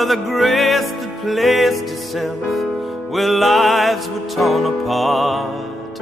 The grace that placed itself where lives were torn apart.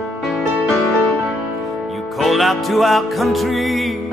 You called out to our country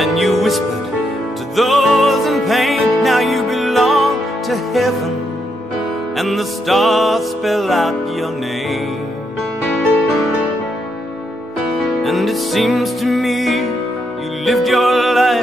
and you whispered to those in pain. Now you belong to heaven and the stars spell out your name. And it seems to me you lived your life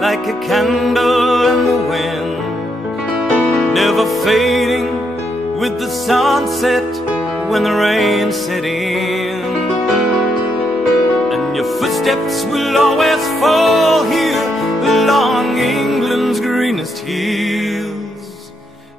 like a candle in the wind, never fading with the sunset when the rain set in. And your footsteps will always fall here along England's greenest hills.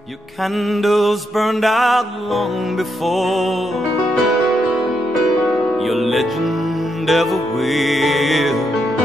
Your candles burned out long before your legend ever will.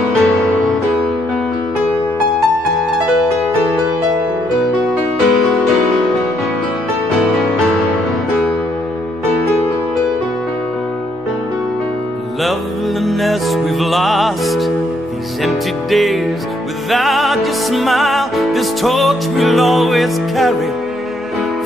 Loveliness we've lost these empty days without your smile. This torch we'll always carry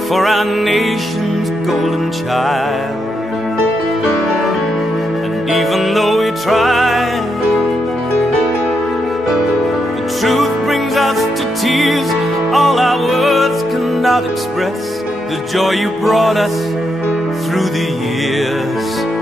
for our nation's golden child. And even though we try, the truth brings us to tears. All our words cannot express the joy you brought us through the years.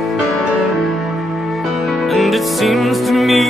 And it seems to me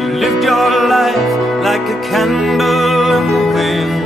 you lived your life like a candle in the wind,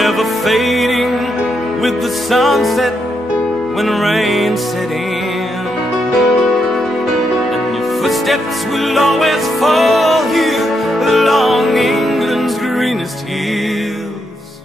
never fading with the sunset when rain set in. And your footsteps will always fall here along England's greenest hills.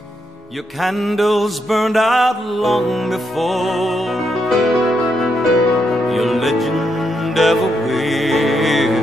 Your candles burned out long before your legend ever will.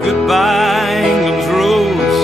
Goodbye, England's rose.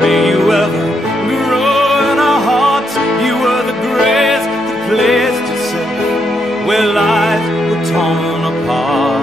May you ever grow in our hearts. You were the grace that placed itself where lives were torn apart.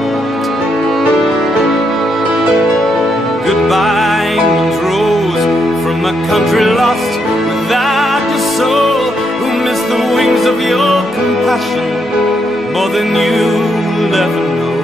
A country lost without your soul, who missed the wings of your compassion more than you'll ever know.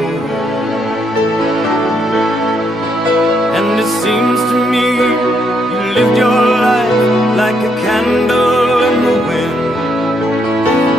And it seems to me you lived your life like a candle in the wind,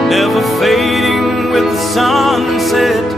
never fading with the sunset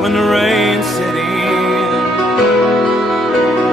when the rain set in.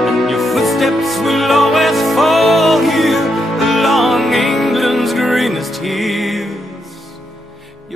And your footsteps will always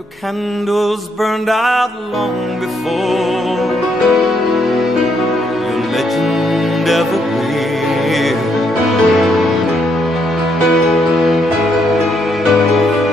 candles burned out long before your legend ever will.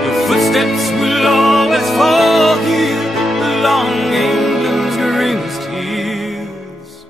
Your footsteps will always fall here along England's greenest hills.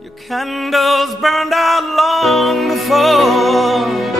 Your candles burned out long before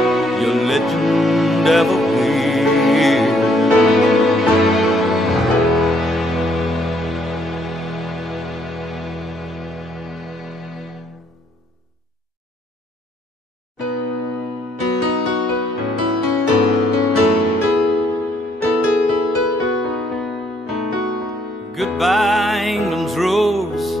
Goodbye, England's rose.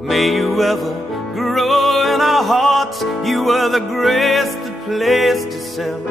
May you ever grow in our hearts. You were the grace that placed itself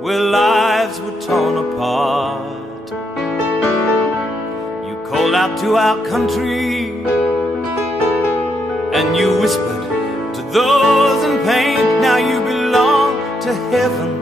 where lives were torn apart. You called out to our country and you whispered to those in pain. Now you belong to heaven,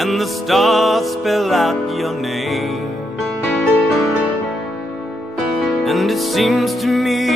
and the stars spell out your name. Seems to me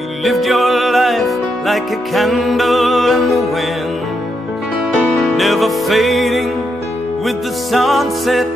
you lived your life like a candle in the wind, never fading with the sunset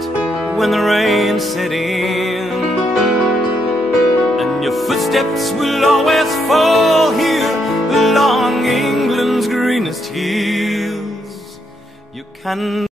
when the rain set in. And your footsteps will always fall here along England's greenest hills. you can